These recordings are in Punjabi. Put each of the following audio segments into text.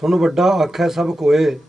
ਸੁਣ ਵੱਡਾ ਆਖੈ ਸਭ ਕੋਏ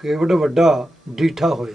ਕੇਵਡ ਵੱਡਾ ਡੀਠਾ ਹੋਏ।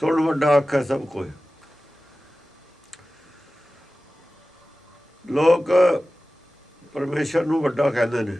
ਸੁਣ ਵੱਡਾ ਆਖੇ ਸਭ ਕੋਏ। ਲੋਕ ਪਰਮੇਸ਼ਰ ਨੂੰ ਵੱਡਾ ਕਹਿੰਦੇ ਨੇ।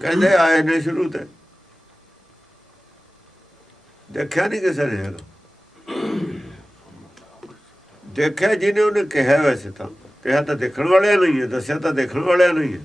ਕਹਿੰਦੇ ਆਏ ਨੇ ਸ਼ੁਰੂ ਤੇ। ਦੇਖਿਆ ਨਹੀਂ ਕਿਸੇ ਨੇ ਹੈਗਾ। ਦੇਖਿਆ ਜਿਹਨੇ ਉਹਨੇ ਕਿਹਾ ਵੈਸੇ ਤਾਂ। ਕਿਹਾ ਤਾਂ ਦੇਖਣ ਵਾਲਿਆਂ ਨਹੀਂ ਹੈ ਦੱਸਿਆ ਤਾਂ ਦੇਖਣ ਵਾਲਿਆਂ ਨਹੀਂ ਹੈ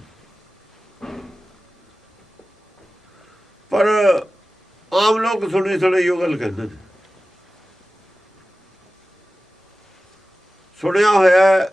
ਪਰ ਆਮ ਲੋਕ ਸੁਣੀ ਸੁਣੀ ਇਹ ਗੱਲ ਕਹਿੰਦੇ ਨੇ। ਸੁਣਿਆ ਹੋਇਆ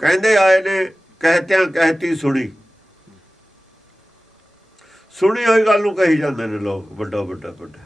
ਕਹਿੰਦੇ ਆਏ ਨੇ, ਕਹਤਿਆਂ ਕਹਿਤੀ ਸੁਣੀ। ਸੁਣੀ ਹੋਈ ਗੱਲ ਨੂੰ ਕਹੀ ਜਾਂਦੇ ਨੇ ਲੋਕ, ਵੱਡਾ ਵੱਡਾ ਵੱਡਾ।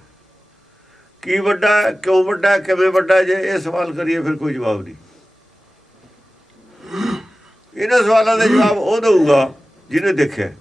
ਕੀ ਵੱਡਾ ਕਿਉਂ ਵੱਡਾ ਕਿਵੇਂ ਵੱਡਾ ਜੇ ਇਹ ਸਵਾਲ ਕਰੀਏ ਫਿਰ ਕੋਈ ਜਵਾਬ ਨਹੀਂ। ਇਹਨਾਂ ਸਵਾਲਾਂ ਦੇ ਜਵਾਬ ਉਹ ਦਊਗਾ ਜਿਹਨੇ ਦੇਖਿਆ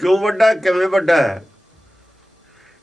ਕਿਉਂ ਵੱਡਾ ਕਿਵੇਂ ਵੱਡਾ ਹੈ?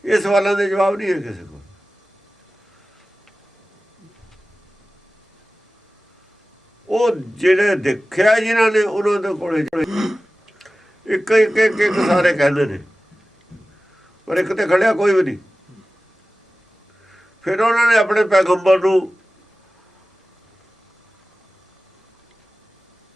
ਇਹ ਸਵਾਲਾਂ ਦੇ ਜਵਾਬ ਨਹੀਂ ਹੈ ਕਿਸੇ ਕੋਲ। ਉਹ ਜਿਹੜੇ ਦੇਖਿਆ ਜਿਨ੍ਹਾਂ ਨੇ, ਉਹਨਾਂ ਦੇ ਕੋਲੇ ਇੱਕ ਇੱਕ ਇੱਕ ਸਾਰੇ ਕਹਿੰਦੇ ਨੇ। ਪਰ ਇੱਕ ਤੇ ਖੜਿਆ ਕੋਈ ਵੀ ਨਹੀਂ। ਫਿਰ ਉਹਨਾਂ ਨੇ ਆਪਣੇ ਪੈਗੰਬਰ ਨੂੰ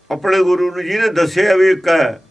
ਆਪਣੇ ਗੁਰੂ ਨੂੰ ਜਿਹਨੇ ਦੱਸਿਆ ਵੀ ਇੱਕ ਹੈ,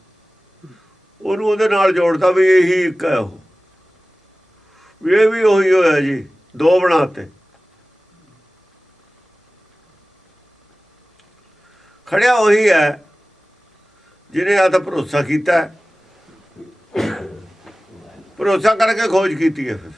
ਉਹਨੂੰ ਉਹਦੇ ਨਾਲ ਜੋੜਦਾ ਵੀ ਇਹੀ ਇੱਕ ਹੈ ਉਹ। ਵੀ ਇਹ ਵੀ ਉਹੀ ਹੋਇਆ ਜੀ, ਦੋ ਬਣਾਤੇ। ਖੜਿਆ ਉਹੀ ਹੈ, ਜਿਹਨੇ ਆ ਤਾਂ ਭਰੋਸਾ ਕੀਤਾ। ਭਰੋਸਾ ਕਰਕੇ ਖੋਜ ਕੀਤੀ ਹੈ ਫਿਰ।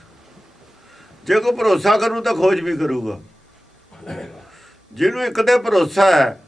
ਜੇ ਕੋਈ ਭਰੋਸਾ ਕਰੂ ਤਾਂ ਖੋਜ ਵੀ ਕਰੂਗਾ। ਜਿਹਨੂੰ ਇੱਕ ਤੇ ਭਰੋਸਾ ਹੈ,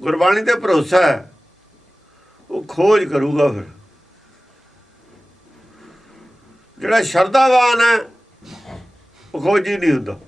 ਗੁਰਬਾਣੀ ਤੇ ਭਰੋਸਾ ਹੈ, ਉਹ ਖੋਜ ਕਰੂਗਾ ਫਿਰ। ਜਿਹੜਾ ਸ਼ਰਧਾਵਾਨ ਹੈ, ਉਹ ਖੋਜੀ ਨਹੀਂ ਹੁੰਦਾ।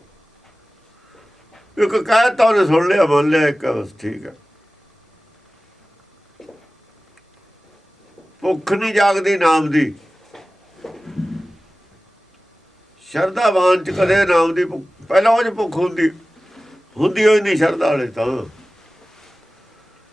ਇੱਕ ਕਹਿ ਤਾਂ ਉਹਨੇ ਸੁਣ ਲਿਆ, ਮੰਨ ਲਿਆ, ਇੱਕ ਬਸ ਠੀਕ ਹੈ। ਭੁੱਖ ਨਹੀਂ ਜਾਗਦੀ ਨਾਮ ਦੀ। ਸ਼ਰਧਾਵਾਨ ਚ ਕਦੇ ਨਾਮ ਦੀ ਭੁੱਖ- ਪਹਿਲਾਂ ਉਹ ਭੁੱਖ ਹੁੰਦੀ ਹੁੰਦੀ ਹੋਈ ਨਹੀਂ ਸ਼ਰਧਾ ਵਾਲੇ ਤਾਂ।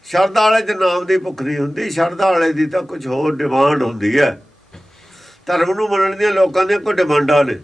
ਸ਼ਰਧਾ ਵਾਲੇ ਚ ਨਾਮ ਦੀ ਭੁੱਖ ਨਹੀਂ ਹੁੰਦੀ, ਸ਼ਰਧਾ ਵਾਲੇ ਦੀ ਤਾਂ ਕੁਝ ਹੋਰ ਡਿਮਾਂਡ ਹੁੰਦੀ ਹੈ। ਧਰਮ ਨੂੰ ਮੰਨਣ ਦੀਆਂ ਲੋਕਾਂ ਦੀਆਂ ਕੋਈ ਡਿਮਾਂਡਾਂ ਨੇ।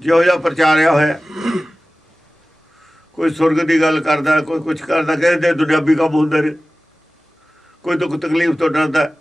ਜਿਹੋ ਜਿਹਾ ਪ੍ਰਚਾਰਿਆ ਹੋਇਆ। ਕੋਈ ਸੁਰਗ ਦੀ ਗੱਲ ਕਰਦਾ, ਕੋਈ ਕੁਝ ਕਰਦਾ, ਕਹਿੰਦੇ ਦੁਨਿਆਵੀ ਕੰਮ ਹੁੰਦੇ ਨੇ। ਕੋਈ ਦੁੱਖ ਤਕਲੀਫ ਤੋਂ ਡਰਦਾ। ਹੈ।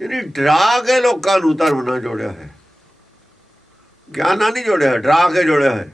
ਯਾਨੀ ਡਰਾ ਕੇ ਲੋਕਾਂ ਨੂੰ ਧਰਮ ਨਾਲ ਜੋੜਿਆ ਹੈ। ਗਿਆਨ ਨਾਲ ਨਹੀਂ ਜੋੜਿਆ, ਡਰਾ ਕੇ ਜੋੜਿਆ ਹੈ।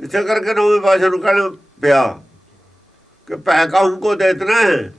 ਇਸੇ ਕਰਕੇ ਨੌਵੇਂ ਪਾਸ਼ਾ ਨੂੰ ਕਹਿਣਾ ਪਿਆ ਕਿ ਪੈ ਕਾ ਕੋ ਦੇ ਇਤਨਾ ਹੈ?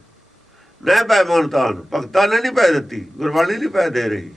ਨਹੀਂ ਪੈ ਮਨਤਾਨ, ਭਗਤਾਂ ਨੇ ਨਹੀਂ ਪੈ ਦਿੱਤੀ, ਗੁਰਬਾਣੀ ਨਹੀਂ ਪੈ ਦੇ ਰਹੀ।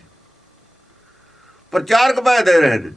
ਪ੍ਰਚਾਰਕ ਪੈ ਦੇ ਰਹੇ ਨੇ।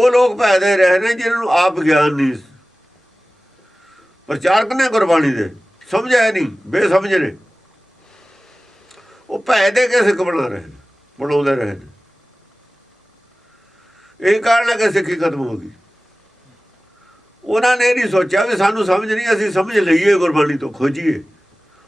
ਉਹ ਲੋਕ ਪੈ ਦੇ ਰਹੇ ਨੇ ਜਿਨ੍ਹਾਂ ਨੂੰ ਆਪ ਗਿਆਨ ਨਹੀਂ ਪ੍ਰਚਾਰਕ ਨੇ ਗੁਰਬਾਣੀ ਦੇ, ਸਮਝਿਆ ਨਹੀਂ, ਬੇਸਮਝ ਨੇ। ਉਹ ਭੈ ਦੇ ਕੇ ਸਿੱਖ ਬਣਾ ਰਹੇ ਨੇ, ਬਣਾਉਂਦੇ ਰਹੇ ਨੇ। ਇਹ ਕਾਰਨ ਹੈ ਕਿ ਸਿੱਖੀ ਖਤਮ ਹੋ ਗਈ। ਉਹਨਾਂ ਨੇ ਨਹੀਂ ਸੋਚਿਆ ਵੀ ਸਾਨੂੰ ਸਮਝ ਨਹੀਂ, ਅਸੀਂ ਸਮਝ ਲਈਏ ਗੁਰਬਾਣੀ ਤੋਂ, ਖੋਜੀਏ।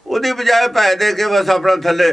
ਉਹਦੀ ਬਜਾਏ ਭੈ ਦੇ ਕੇ ਬਸ ਆਪਣਾ ਥੱਲੇ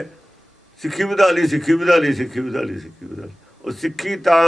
ਸਿੱਖੀ ਵਧਾ ਲਈ, ਸਿੱਖੀ ਵਧਾ ਲਈ, ਸਿੱਖੀ ਵਧਾ ਲਈ, ਸਿੱਖੀ ਵਧਾ ਲਈ। ਉਹ ਸਿੱਖੀ ਤਾਂ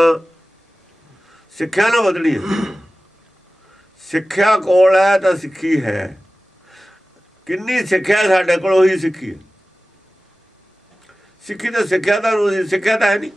ਸਿੱਖਿਆ ਨਾ ਬਦਲੀ ਸਿੱਖਿਆ ਕੋਲ ਹੈ ਤਾਂ ਸਿੱਖੀ ਹੈ। ਕਿੰਨੀ ਸਿੱਖਿਆ ਸਾਡੇ ਕੋਲ, ਉਹੀ ਸਿੱਖੀ ਹੈ। ਸਿੱਖੀ ਤਾਂ ਸਿੱਖਿਆ ਦਾ ਰੂਹ ਸਿੱਖਿਆ ਤਾਂ ਹੈ ਨਹੀਂ।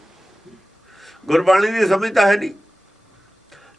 ਗੁਰਬਾਣੀ ਦੀ ਸਮਝ ਤਾਂ ਹੈ ਨਹੀਂ।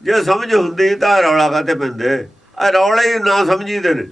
ਜੇ ਸਮਝ ਹੁੰਦੀ ਤਾਂ ਰੌਲਾ ਕਾਤੇ ਪੈਂਦੇ ਆ ਰੌਲੇ ਹੀ ਨਾ ਸਮਝੀਦੇ ਨੇ।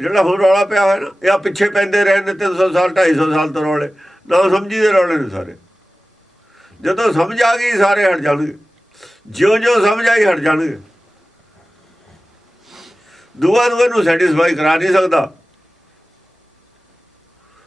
ਜਿਹੜਾ ਹੁਣ ਰੌਲਾ ਪਿਆ ਹੋਇਆ ਨਾ, ਇਹ ਆ ਪਿੱਛੇ ਪੈਂਦੇ ਰਹੇ ਨੇ 300 ਸਾਲ 250 ਸਾਲ ਤੋਂ ਰੌਲੇ। ਨਾ ਸਮਝੀਦੇ ਰੌਲੇ ਨੇ ਸਾਰੇ। ਜਦੋਂ ਸਮਝ ਆ ਗਈ, ਸਾਰੇ ਹਟ ਜਾਣਗੇ। ਜਿਉਂ ਜਿਉਂ ਸਮਝ ਆਈ ਹਟ ਜਾਣਗੇ। ਦੂਆ ਦੂਏ ਨੂੰ ਸੈਟੀਸਫਾਈ ਕਰਾ ਨਹੀਂ ਸਕਦਾ।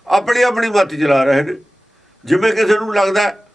ਆਪਣੀ ਆਪਣੀ ਮੱਤ ਚਲਾ ਰਹੇ ਨੇ। ਜਿਵੇਂ ਕਿਸੇ ਨੂੰ ਲੱਗਦਾ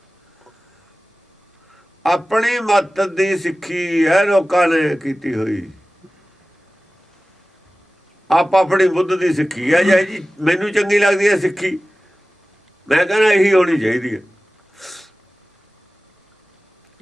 ਆਪਣੀ ਮੱਤ ਦੀ ਸਿੱਖੀ ਹੈ ਲੋਕਾਂ ਨੇ ਕੀਤੀ ਹੋਈ। ਆਪ ਆਪਣੀ ਬੁੱਧ ਦੀ ਸਿੱਖੀ ਹੈ, ਜਾਂ ਜੀ, ਮੈਨੂੰ ਚੰਗੀ ਲੱਗਦੀ ਹੈ ਸਿੱਖੀ। ਮੈਂ ਕਹਿੰਦਾ ਇਹੀ ਹੋਣੀ ਚਾਹੀਦੀ ਹੈ।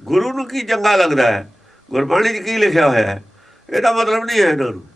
ਗੁਰੂ ਨੂੰ ਕੀ ਚੰਗਾ ਲੱਗਦਾ ਹੈ? ਗੁਰਬਾਣੀ 'ਚ ਕੀ ਲਿਖਿਆ ਹੋਇਆ ਹੈ? ਇਹਦਾ ਮਤਲਬ ਨਹੀਂ ਹੈ ਇਹਨਾਂ ਨੂੰ।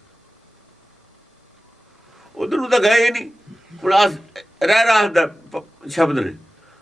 ਉਧਰ ਨੂੰ ਤਾਂ ਗਏ ਨਹੀਂ। ਹੁਣ ਆਹ ਰਹਿ ਰਾਸ ਦਾ ਸ਼ਬਦ ਨੇ।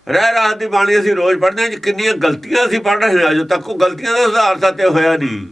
ਰਹਿ ਰਾਸ ਦੀ ਬਾਣੀ ਅਸੀਂ ਰੋਜ਼ ਪੜ੍ਹਦੇ ਹਾਂ ਜੀ, ਕਿੰਨੀਆਂ ਗਲਤੀਆਂ ਅਸੀਂ ਪੜ੍ਹ ਰਹੇ ਹਾਂ, ਅਜੇ ਤੱਕ ਉਹ ਗਲਤੀਆਂ ਦਾ ਸੁਧਾਰ ਸਾਤੇ ਹੋਇਆ ਨਹੀਂ।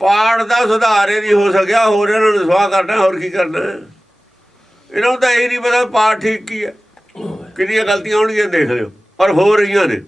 ਪਾੜ ਦਾ ਸੁਧਾਰ ਹੀ ਨਹੀਂ ਹੋ ਸਕਿਆ, ਹੋਰ ਇਹਨਾਂ ਨੂੰ ਸਵਾਹ ਕਰਨਾ, ਹੋਰ ਕੀ ਕਰਨਾ? ਇਹਨਾਂ ਨੂੰ ਤਾਂ ਇਹ ਨਹੀਂ ਪਤਾ ਪਾਠ ਠੀਕ ਕੀ ਹੈ। ਕਿੰਨੀਆਂ ਗਲਤੀਆਂ ਹੋਣਗੀਆਂ, ਦੇਖ ਲਿਓ। ਔਰ ਹੋ ਰਹੀਆਂ ਨੇ।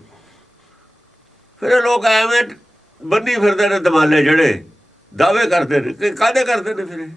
ਫਿਰ ਇਹ ਲੋਕ ਐਵੇਂ ਬੰਨੀ ਫਿਰਦੇ ਨੇ ਦਮਾਲੇ ਜਿਹੜੇ, ਦਾਅਵੇ ਕਰਦੇ ਨੇ, ਕਿ ਕਾਹਦੇ ਕਰਦੇ ਨੇ ਫਿਰ ਇਹ?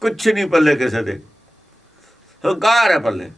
ਕੁਛ ਨਹੀਂ ਪੱਲੇ ਕਿਸੇ ਦੇ। ਹੰਕਾਰ ਹੈ ਪੱਲੇ।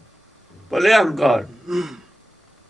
ਪੱਲੇ ਹੰਕਾਰ।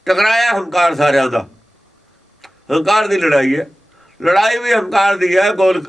ਟਕਰਾਇਆ ਹੰਕਾਰ ਸਾਰਿਆਂ ਦਾ। ਹੰਕਾਰ ਦੀ ਲੜਾਈ ਹੈ। ਲੜਾਈ ਵੀ ਹੰਕਾਰ ਦੀ ਹੈ, ਗੋਲ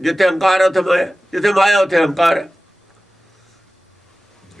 ਜਿੱਥੇ ਹੰਕਾਰ ਹੈ, ਉੱਥੇ ਮਾਇਆ, ਜਿੱਥੇ ਮਾਇਆ, ਉੱਥੇ ਹੰਕਾਰ ਹੈ।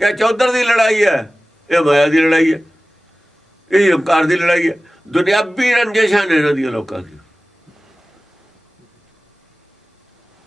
ਇਹ ਚੌਧਰ ਦੀ ਲੜਾਈ ਹੈ, ਇਹ ਮਾਇਆ ਦੀ ਲੜਾਈ ਹੈ, ਇਹ ਹੰਕਾਰ ਦੀ ਲੜਾਈ ਹੈ। ਦੁਨਿਆਵੀ ਰੰਜਿਸ਼ਾਂ ਨੇ ਇਹਨਾਂ ਦੀਆਂ ਲੋਕਾਂ ਦੀ।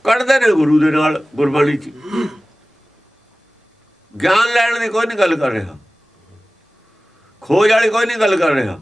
ਕੱਢਦੇ ਨੇ ਗੁਰੂ ਦੇ ਨਾਲ ਗੁਰਬਾਣੀ ਚ। ਗਿਆਨ ਲੈਣ ਦੀ ਕੋਈ ਨਹੀਂ ਗੱਲ ਕਰ ਰਿਹਾ। ਖੋਜ ਵਾਲੀ ਕੋਈ ਨਹੀਂ ਗੱਲ ਕਰ ਰਿਹਾ।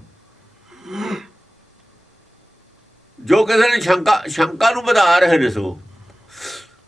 ਜੋ ਕਿਸੇ ਨੇ ਸ਼ੰਕਾ ਸ਼ੰਕਾ ਨੂੰ ਵਧਾ ਰਹੇ ਨੇ ਸੋ।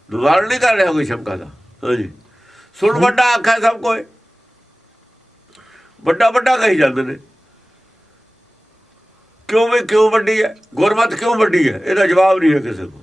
ਨਿਵਾਰਨ ਨਹੀਂ ਕਰ ਰਿਹਾ ਕੋਈ ਸ਼ੰਕਾ ਦਾ। ਹਾਂਜੀ। ਸੁਣ ਵੱਡਾ ਆਖਾ ਸਭ ਕੋਈ। ਵੱਡਾ ਵੱਡਾ ਕਹੀ ਜਾਂਦੇ ਨੇ। ਕਿਉਂ ਵੀ ਕਿਉਂ ਵੱਡੀ ਹੈ? ਗੁਰਮਤ ਕਿਉਂ ਵੱਡੀ ਹੈ? ਇਹਦਾ ਜਵਾਬ ਨਹੀਂ ਹੈ ਕਿਸੇ ਕੋਲ।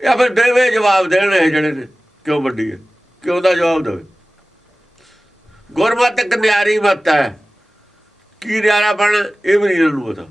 ਇਹ ਫਿਰ ਦੇਵੇ ਜਵਾਬ ਦੇਣ ਇਹ ਜਿਹੜੇ ਨੇ, ਕਿਉਂ ਵੱਡੀ ਹੈ? ਕਿਉਂ ਦਾ ਜਵਾਬ ਦੇਵੇ? ਗੁਰਮਤ ਇੱਕ ਨਿਆਰੀ ਮਤ ਹੈ। ਕੀ ਨਿਆਰਾ ਬਣ, ਇਹ ਵੀ ਨਹੀਂ ਇਹਨਾਂ ਨੂੰ ਪਤਾ।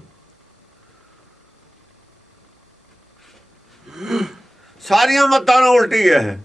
ਸਾਰੀਆਂ ਮਤਾਂ ਨਾਲ ਉਲਟੀ ਹੈ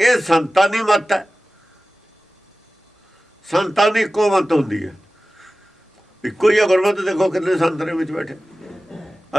ਇਹ। ਇਹ ਸੰਤਾਂ ਦੀ ਮਤ ਹੈ। ਸੰਤਾਂ ਦੀ ਇੱਕੋ ਮਤ ਹੁੰਦੀ ਹੈ। ਇੱਕੋ ਹੀ ਹੈ ਗੁਰਮਤਿ, ਦੇਖੋ ਕਿੰਨੇ ਸੰਤ ਨੇ ਵਿੱਚ ਬੈਠੇ।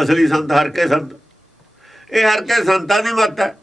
ਅਸਲੀ ਸੰਤ ਹਰ ਕੇ ਸੰਤ। ਇਹ ਹਰ ਕੇ ਸੰਤਾਂ ਦੀ ਮਤ ਹੈ।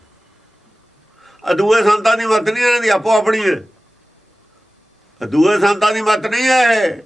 ਅਦੂਏ ਸੰਤਾਂ ਦੀ ਮਤ ਨਹੀਂ, ਇਹਨਾਂ ਦੀ ਆਪੋ ਆਪਣੀ ਹੈ। ਅਦੂਏ ਸੰਤਾਂ ਦੀ ਮਤ ਨਹੀਂ ਹੈ ਇਹ।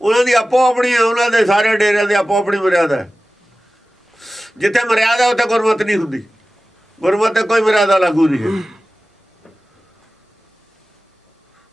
ਉਹਨਾਂ ਦੀ ਆਪੋ ਆਪਣੀ ਹੈ, ਉਹਨਾਂ ਦੇ ਸਾਰੇ ਡੇਰਿਆਂ ਦੀ ਆਪੋ ਆਪਣੀ ਮਰਿਆਦਾ ਹੈ। ਜਿੱਥੇ ਮਰਿਆਦਾ, ਉੱਥੇ ਗੁਰਮਤ ਨਹੀਂ ਹੁੰਦੀ। ਗੁਰਮਤ ਤੇ ਕੋਈ ਮਰਿਆਦਾ ਲਾਗੂ ਨਹੀਂ ਹੈ।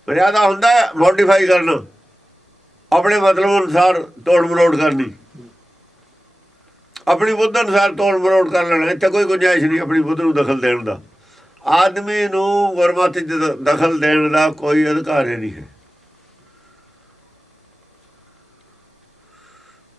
ਮਰਿਆਦਾ ਹੁੰਦਾ ਮੋਡੀਫਾਈ ਕਰਨਾ। ਆਪਣੇ ਮਤਲਬ ਅਨੁਸਾਰ ਤੋੜ ਮਰੋੜ ਕਰਨੀ। ਆਪਣੀ ਬੁੱਧ ਅਨੁਸਾਰ ਤੋੜ ਮਰੋੜ ਕਰ ਲੈਣਾ, ਇੱਥੇ ਕੋਈ ਗੁੰਜਾਇਸ਼ ਨਹੀਂ ਆਪਣੀ ਬੁੱਧ ਨੂੰ ਦਖਲ ਦੇਣ ਦਾ। ਆਦਮੀ ਨੂੰ ਗੁਰਮਤਿ ਚ ਦਖਲ ਦੇਣ ਦਾ ਕੋਈ ਅਧਿਕਾਰ ਨਹੀਂ ਹੈ।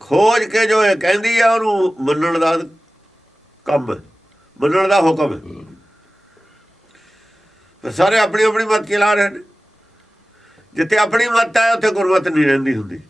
ਖੋਜ ਕੇ ਜੋ ਇਹ ਕਹਿੰਦੀ ਆ, ਉਹਨੂੰ ਮੰਨਣ ਦਾ ਕੰਮ ਮੰਨਣ ਦਾ ਹੁਕਮ ਸਾਰੇ ਆਪਣੀ ਆਪਣੀ ਮਤ ਚਲਾ ਰਹੇ ਨੇ। ਜਿੱਥੇ ਆਪਣੀ ਮਤ ਹੈ, ਉੱਥੇ ਗੁਰਮਤ ਨਹੀਂ ਰਹਿੰਦੀ ਹੁੰਦੀ।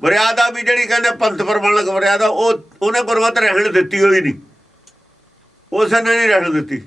ਮਰਿਆਦਾ ਵੀ ਜਿਹੜੀ ਕਹਿੰਦੇ ਪੰਥ ਪ੍ਰਮਾਣਕ ਮਰਿਆਦਾ, ਉਹ ਉਹਨੇ ਗੁਰਮਤ ਰਹਿਣ ਦਿੱਤੀ ਹੋਈ ਨਹੀਂ। ਉਸ ਨੇ ਨਹੀਂ ਰਹਿਣ ਦਿੱਤੀ।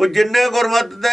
ਉਹ ਜਿੰਨੇ ਗੁਰਮਤ ਦੇ,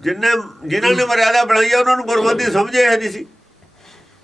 ਜਿੰਨੇ, ਜਿਨ੍ਹਾਂ ਨੇ ਮਰਿਆਦਾ ਬਣਾਈ ਹੈ ਉਹਨਾਂ ਨੂੰ ਗੁਰਮਤ ਦੀ ਸਮਝ ਇਹ ਨਹੀਂ ਸੀ।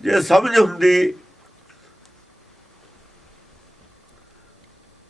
ਜੇ ਸਮਝ ਹੁੰਦੀ,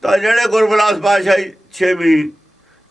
ਤਾਂ ਜਿਹੜੇ ਗੁਰਬਲਾਸ ਪਾਤਸ਼ਾਹੀ ਛੇਵੀਂ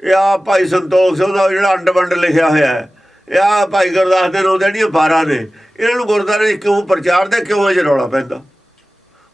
ਇਹ ਆ ਭਾਈ ਸੰਤੋਖ ਸਿੰਘ ਦਾ ਜਿਹੜਾ ਅੰਡ ਵੰਡ ਲਿਖਿਆ ਹੋਇਆ ਹੈ। ਇਹ ਆ ਭਾਈ ਗੁਰਦਾਸ ਦੇ ਨੌ ਜਿਹੜੀਆਂ 12 ਨੇ, ਇਹਨਾਂ ਨੂੰ ਗੁਰਦਾਰੇ ਕਿਉਂ ਪ੍ਰਚਾਰਦੇ ਕਿਉਂ ਇਹ ਰੌਲਾ ਪੈਂਦਾ?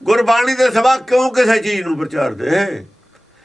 ਗੁਰਬਾਣੀ ਦੇ ਸਵਾ ਕਿਉਂ ਕਿਸੇ ਚੀਜ਼ ਨੂੰ ਪ੍ਰਚਾਰਦੇ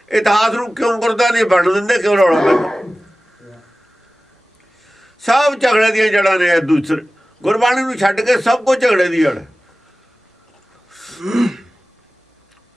ਇਤਿਹਾਸ ਨੂੰ ਕਿਉਂ ਗੁਰਦਾ ਨਹੀਂ ਬਣ ਦਿੰਦੇ, ਕਿਉਂ ਰੌਲਾ ਪੈਂਦਾ? ਸਭ ਝਗੜੇ ਦੀਆਂ ਜੜਾਂ ਨੇ ਦੂਸਰੇ। ਗੁਰਬਾਣੀ ਨੂੰ ਛੱਡ ਕੇ ਸਭ ਕੁਝ ਝਗੜੇ ਦੀ ਜੜ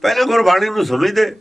ਪਹਿਲਾਂ ਗੁਰਬਾਣੀ ਨੂੰ ਸਮਝਦੇ,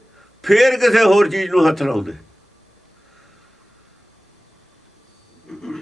ਫੇਰ ਕਿਸੇ ਹੋਰ ਚੀਜ਼ ਨੂੰ ਹੱਥ ਲਾਉਂਦੇ।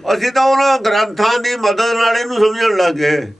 ਅਸੀਂ ਤਾਂ ਉਹਨਾਂ ਗ੍ਰੰਥਾਂ ਦੀ ਮਦਦ ਨਾਲ ਇਹਨੂੰ ਸਮਝਣ ਲੱਗੇ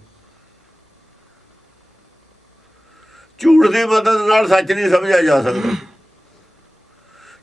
ਝੂਠ ਦੀ ਮਦਦ ਨਾਲ ਸੱਚ ਨਹੀਂ ਸਮਝਿਆ ਜਾ ਸਕਦਾ।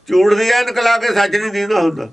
ਝੂਠ ਦੀ ਐਨਕ ਲਾ ਕੇ ਸੱਚ ਨਹੀਂ ਦੀਦਾ ਹੁੰਦਾ।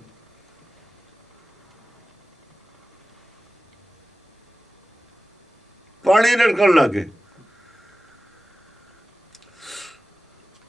ਪਾਣੀ ਰੜਕਣ ਲੱਗੇ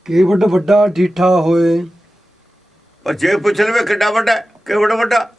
ਕਿ ਵੱਡਾ ਵੱਡਾ ਢੀਠਾ ਹੋਏ? ਪਰ ਜੇ ਪੁੱਛ ਲਵੇ ਕਿੱਡਾ ਵੱਡਾ ਹੈ, ਕਿ ਵੱਡਾ ਵੱਡਾ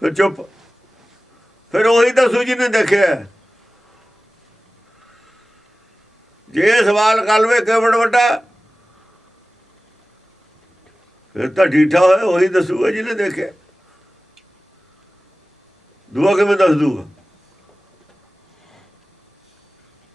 ਫਿਰ ਚੁੱਪ। ਫਿਰ ਉਹੀ ਦੱਸੂ ਜਿਹਨੇ ਦੇਖਿਆ। ਜੇ ਸਵਾਲ ਕਰ ਲਵੇ ਕਿ ਵੱਡਾ ਫਿਰ ਤਾਂ ਢੀਠਾ ਹੋਇਆ, ਉਹੀ ਦੱਸੂਗਾ ਜਿਹਨੇ ਦੇਖਿਆ। ਦੂਆ ਕਿਵੇਂ ਦੱਸ ਦੂਗਾ?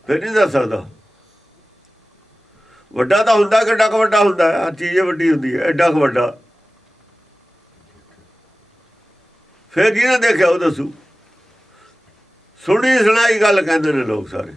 ਫਿਰ ਨਹੀਂ ਦੱਸ ਸਕਦਾ। ਵੱਡਾ ਤਾਂ ਹੁੰਦਾ, ਕਿੱਡਾ ਕੁ ਵੱਡਾ ਹੁੰਦਾ ਹੈ ਹਰ ਚੀਜ਼ ਵੱਡੀ ਹੁੰਦੀ ਹੈ, ਐਡਾ ਕੁ ਵੱਡਾ। ਫਿਰ ਜਿਹਨੇ ਦੇਖਿਆ ਉਹ ਦੱਸੂ। ਸੁਣੀ ਸੁਣਾਈ ਗੱਲ ਕਹਿੰਦੇ ਨੇ ਲੋਕ ਸਾਰੇ।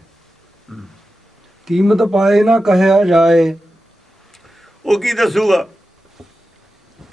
ਕੀਮਤ ਪਾਏ ਨਾ ਕਹਿਆ ਜਾਏ। ਉਹ ਕੀ ਦੱਸੂਗਾ?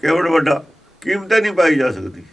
ਕਿਵੜ ਵੱਡਾ? ਕੀਮਤ ਨਹੀਂ ਪਾਈ ਜਾ ਸਕਦੀ।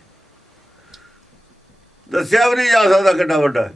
ਦੱਸਿਆ ਵੀ ਨਹੀਂ ਜਾ ਸਕਦਾ ਕਿੰਨਾ ਵੱਡਾ। ਹੈ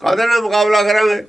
ਕਾਹਦੇ ਨਾਲ ਮੁਕਾਬਲਾ ਕਰਾਂਗੇ?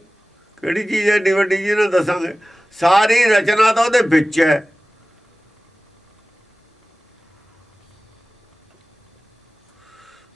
ਕਿਹੜੀ ਚੀਜ਼ ਹੈ ਵੱਡੀ ਜੀ ਨਾ ਦੱਸਾਂਗੇ? ਸਾਰੀ ਰਚਨਾ ਤਾਂ ਉਹਦੇ ਵਿੱਚ ਹੈ।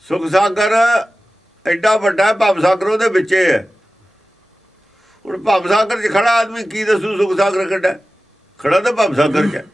ਸੁਖ ਸਾਗਰ ਐਡਾ ਵੱਡਾ ਹੈ, ਭਵ ਸਾਗਰ ਉਹਦੇ ਵਿੱਚ ਹੈ। ਹੁਣ ਭਵ ਸਾਗਰ 'ਚ ਖੜਾ ਆਦਮੀ ਕੀ ਦੱਸੂ ਸੁਖ ਸਾਗਰ ਕੱਢਾ ਖੜਾ ਤਾਂ ਭਵ ਸਾਗਰ 'ਚ ਹੈ।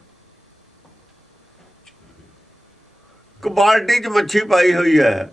ਇੱਕ ਬਾਲਟੀ 'ਚ ਮੱਛੀ ਪਾਈ ਹੋਈ ਹੈ।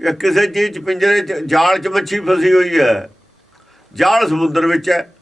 ਜਾਂ ਕਿਸੇ ਚੀਜ਼ 'ਚ ਪਿੰਜਰੇ 'ਚ ਜਾਲ 'ਚ ਮੱਛੀ ਫਸੀ ਹੋਈ ਹੈ। ਜਾਲ ਸਮੁੰਦਰ ਵਿੱਚ ਹੈ।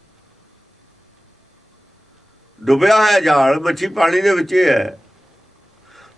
ਡੁੱਬਿਆ ਹੋਇਆ ਜਾਲ ਮੱਛੀ ਪਾਣੀ ਦੇ ਵਿੱਚ ਹੀ ਹੈ।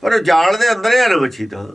ਪਰ ਉਹ ਜਾਲ ਦੇ ਅੰਦਰ ਹੈ ਨਾ ਮੱਛੀ ਤਾਂ।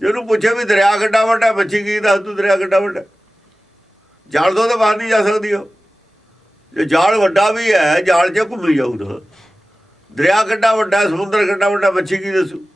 ਜੇ ਉਹਨੂੰ ਪੁੱਛੇ ਵੀ ਦਰਿਆ ਕਿੱਡਾ ਵੱਡਾ, ਮੱਛੀ ਕੀ ਦੱਸ ਤੂੰ ਦਰਿਆ ਕਿੱਡਾ ਵੱਡਾ? ਜਾਲ ਤੋਂ ਤਾਂ ਬਾਹਰ ਨਹੀਂ ਜਾ ਸਕਦੀ ਉਹ। ਜੇ ਜਾਲ ਵੱਡਾ ਵੀ ਹੈ, ਜਾਲ 'ਚ ਘੁੰਮੀ ਜਾਊ ਨਾ ਦਰਿਆ ਕਿੱਡਾ ਵੱਡਾ, ਸਮੁੰਦਰ ਕਿੱਡਾ ਵੱਡਾ, ਮੱਛੀ ਕੀ ਦੱਸੂ?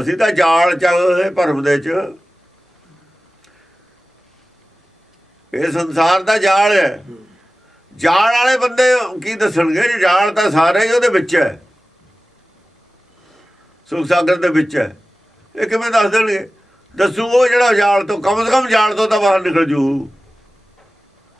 ਅਸੀਂ ਤਾਂ ਜਾਲ ਚੱਲਦੇ ਭਰਮ ਦੇ ਚ। ਇਹ ਸੰਸਾਰ ਦਾ ਜਾਲ ਹੈ। ਜਾਲ ਵਾਲੇ ਬੰਦੇ ਕੀ ਦੱਸਣਗੇ? ਜੀ ਜਾਲ ਤਾਂ ਸਾਰੇ ਹੀ ਉਹਦੇ ਵਿੱਚ ਹੈ। ਸੁਖ ਸਾਗਰ ਦੇ ਵਿੱਚ ਹੈ। ਇਹ ਕਿਵੇਂ ਦੱਸ ਦੇਣਗੇ? ਦੱਸੂ ਉਹ ਜਿਹੜਾ ਜਾਲ ਤੋਂ ਕਮ ਸੇ ਕਮ ਜਾਲ ਤੋਂ ਤਾਂ ਬਾਹਰ ਨਿਕਲ ਜੂ।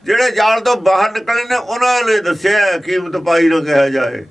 ਜਿਹੜੇ ਜਾਲ ਤੋਂ ਬਾਹਰ ਨਿਕਲੇ ਨੇ ਉਹਨਾਂ ਨੇ ਦੱਸਿਆ ਕੀਮਤ ਪਾਈ ਨਾ ਕਿਹਾ ਜਾਏ।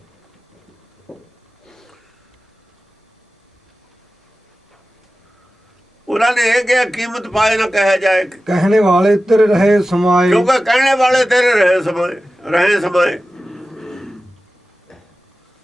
ਉਹਨਾਂ ਨੇ ਇਹ ਕਿਹਾ ਕੀਮਤ ਪਾਏ ਨਾ ਕਿਹਾ ਜਾਏ। ਕਹਿਣੇ ਵਾਲੇ ਤੇਰੇ ਰਹੇ ਸਮਾਏ। ਕਿਉਂਕਿ ਕਹਿਣੇ ਵਾਲੇ ਤੇਰੇ ਰਹੇ ਸਮਾਏ ਰਹੇ ਸਮਾਏ।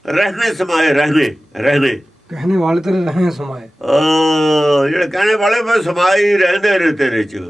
ਰਹਿਣੇ ਸਮਾਏ ਰਹਿਣੇ ਰਹਿਣੇ। ਕਹਿਣੇ ਵਾਲੇ ਤੇਰੇ ਰਹੇ ਸਮਾਏ ਆ ਜਿਹੜੇ ਕਹਿਣੇ ਵਾਲੇ ਮੈਂ ਸਮਾਈ ਰਹਿੰਦੇ ਨੇ ਤੇਰੇ ਚ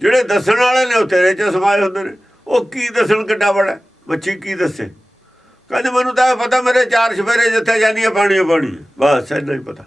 ਜਿਹੜੇ ਦੱਸਣ ਵਾਲੇ ਨੇ ਉਹ ਤੇਰੇ ਚ ਸਮਾਏ ਹੁੰਦੇ ਨੇ ਉਹ ਕੀ ਦੱਸਣ ਕਿੱਡਾ ਬੜਾ ਬੱਚੀ ਕੀ ਦੱਸੇ ਕਹਿੰਦੇ ਮੈਨੂੰ ਤਾਂ ਪਤਾ ਮੇਰੇ ਚਾਰ ਸਵੇਰੇ ਜਿੱਥੇ ਜਾਨੀ ਹੈ ਪਾਣੀ ਓ ਪਾਣੀ ਬਸ ਇੰਨਾ ਹੀ ਪਤਾ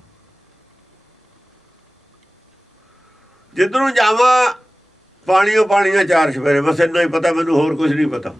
ਜਿੱਧਰੋਂ ਜਾਵਾਂ ਪਾਣੀ ਓ ਪਾਣੀ ਚਾਰ ਸਵੇਰੇ ਬਸ ਇੰਨਾ ਹੀ ਪਤਾ ਮੈਨੂੰ ਹੋਰ ਕੁਝ ਨਹੀਂ ਪਤਾ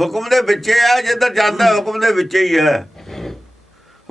ਹੁਕਮ ਦੇ ਵਿੱਚ ਹੈ ਜਿੱਧਰ ਜਾਂਦਾ ਹੁਕਮ ਦੇ ਵਿੱਚ ਹੀ ਹੈ।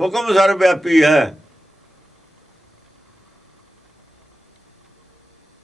ਹੁਕਮ ਸਰਵ ਵਿਆਪੀ ਹੈ।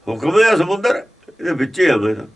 ਹੁਕਮ ਹੈ ਸਮੁੰਦਰ ਇਹਦੇ ਵਿੱਚ ਹੀ ਹੈ ਮੇਰਾ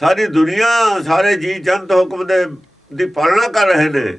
ਸਾਰੀ ਦੁਨੀਆ ਸਾਰੇ ਜੀ ਜੰਤ ਹੁਕਮ ਦੇ ਦੀ ਪਾਲਣਾ ਕਰ ਰਹੇ ਨੇ।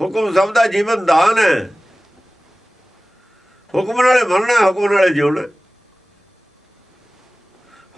ਹੁਕਮ ਸਭ ਦਾ ਜੀਵਨ ਦਾਨ ਹੈ। ਹੁਕਮ ਨਾਲੇ ਮਰਨਾ ਹੈ, ਹੁਕਮ ਨਾਲੇ ਜਿਉਣਾ।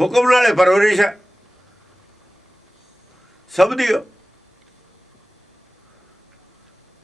ਹੁਕਮ ਨਾਲੇ ਪਰਵਰਿਸ਼ ਹੈ। ਸਭ ਦੀ।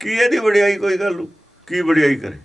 ਕੀ ਇਹਦੀ ਵਡਿਆਈ ਕੋਈ ਗੱਲ ਕੀ ਵਡਿਆਈ ਕਰੇ?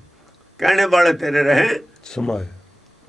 ਕਹਿਣੇ ਵਾਲੇ ਤੇਰੇ ਰਹੇ। ਸਮਾਏ।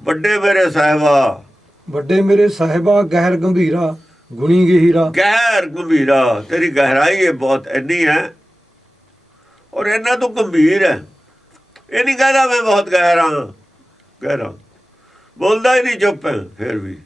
ਵੱਡੇ ਮੇਰੇ ਸਾਹਿਬਾ। ਵੱਡੇ ਮੇਰੇ ਸਾਹਿਬਾ ਗਹਿਰ ਗੰਭੀਰਾ ਗੁਣੀ ਗਹੀਰਾ। ਗਹਿਰ ਗੰਭੀਰਾ। ਤੇਰੀ ਗਹਿਰਾਈ ਇਹ ਬਹੁਤ ਇੰਨੀ ਹੈ। ਔਰ ਇਹਨਾਂ ਤੋਂ ਗੰਭੀਰ ਹੈ। ਇਹ ਨਹੀਂ ਕਹਦਾ ਮੈਂ ਬਹੁਤ ਗਹਿਰਾ। ਗਹਿਰਾ। ਬੋਲਦਾ ਹੀ ਨਹੀਂ ਚੁੱਪ ਫਿਰ ਵੀ।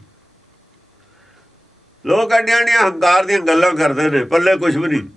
ਲੋਕ ਅੱਡੀਆਂ ਦੀਆਂ ਹੰਕਾਰ ਦੀਆਂ ਗੱਲਾਂ ਕਰਦੇ ਨੇ, ਪੱਲੇ ਕੁਝ ਵੀ ਨਹੀਂ।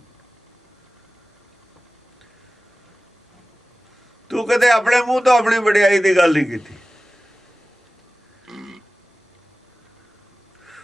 ਤੂੰ ਕਦੇ ਆਪਣੇ ਮੂੰਹ ਤੋਂ ਆਪਣੀ ਵਡਿਆਈ ਦੀ ਗੱਲ ਨਹੀਂ ਕੀਤੀ।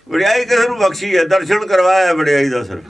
ਵਡਿਆਈ ਕਿਸੇ ਨੂੰ ਬਖਸ਼ੀ ਹੈ, ਦਰਸ਼ਨ ਕਰਵਾਇਆ ਵਡਿਆਈ ਦਾ ਸਿਰਫ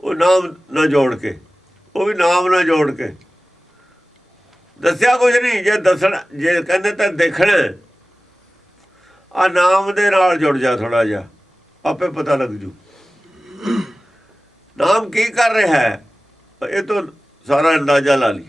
ਉਹ ਨਾਮ ਨਾ ਜੋੜ ਕੇ, ਉਹ ਵੀ ਨਾਮ ਨਾ ਜੋੜ ਕੇ। ਦੱਸਿਆ ਕੁਝ ਨਹੀਂ, ਜੇ ਦੱਸਣਾ, ਜੇ ਕਹਿੰਦੇ ਤਾਂ ਦੇਖਣਾ। ਆ ਨਾਮ ਦੇ ਨਾਲ ਜੁੜ ਜਾ ਥੋੜਾ ਜਿਹਾ। ਆਪੇ ਪਤਾ ਲੱਗ ਜੂ। ਨਾਮ ਕੀ ਕਰ ਰਿਹਾ ਹੈ? ਇਹ ਤੋਂ ਸਾਰਾ ਅੰਦਾਜ਼ਾ ਲਾ ਲਈ।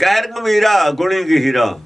ਗੈਰ ਗੰਭੀਰਾ ਗੁਣੀ ਗਹੀਰਾ।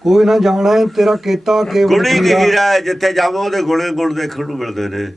ਕੋਈ ਨਾ ਜਾਣਾ ਤੇਰਾ ਕੀਤਾ ਕੇਵਲ ਗੁਣੀ। ਗਹੀਰਾ ਜਿੱਥੇ ਜਾਵਾਂ ਉਹਦੇ ਗੁਣੇ ਗੁਣ ਦੇਖਣ ਨੂੰ ਮਿਲਦੇ ਨੇ।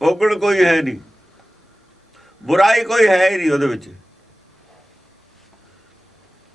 ਉਹ ਗੁਣ ਕੋਈ ਹੈ ਨਹੀਂ। ਬੁਰਾਈ ਕੋਈ ਹੈ ਹੀ ਨਹੀਂ ਉਹਦੇ ਵਿੱਚ।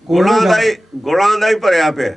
ਗੁਣਾਂ ਦਾ ਹੀ ਗੁਣਾਂ ਦਾ ਹੀ ਭਰਿਆ ਪਿਆ।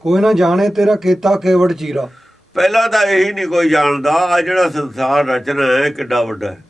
ਕੋਈ ਨਾ ਜਾਣੇ ਤੇਰਾ ਕੀਤਾ ਕੇਵੜ ਚੀਰਾ। ਪਹਿਲਾਂ ਤਾਂ ਇਹੀ ਨਹੀਂ ਕੋਈ ਜਾਣਦਾ ਆ ਜਿਹੜਾ ਸੰਸਾਰ ਰਚਨਾ ਹੈ ਕਿੱਡਾ ਵੱਡਾ ਹੈ।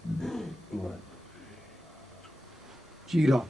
ਚੀਰਾ।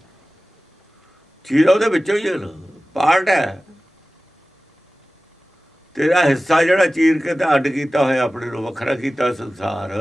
ਚੀਜ਼ ਉਹਦੇ ਵਿੱਚੋਂ ਹੀ ਹੈ ਨਾ ਪਾਰਟ ਹੈ। ਤੇਰਾ ਹਿੱਸਾ ਜਿਹੜਾ ਚੀਰ ਕੇ ਤੇ ਅੱਡ ਕੀਤਾ ਹੋਇਆ ਆਪਣੇ ਨੂੰ ਵੱਖਰਾ ਕੀਤਾ ਸੰਸਾਰ।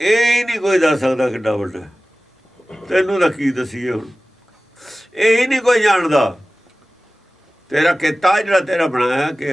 ਇਹ ਨਹੀਂ ਕੋਈ ਦੱਸ ਸਕਦਾ ਕਿੱਡਾ ਵੱਡਾ। ਤੈਨੂੰ ਤਾਂ ਕੀ ਦਸੀਏ ਹੁਣ। ਇਹ ਹੀ ਨਹੀਂ ਕੋਈ ਜਾਣਦਾ। ਤੇਰਾ ਕੀਤਾ ਜਿਹੜਾ ਤੇਰਾ ਬਣਾਇਆ ਕਿ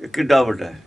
ਇਹ ਕਿੱਡਾ ਵੱਡਾ ਹੈ।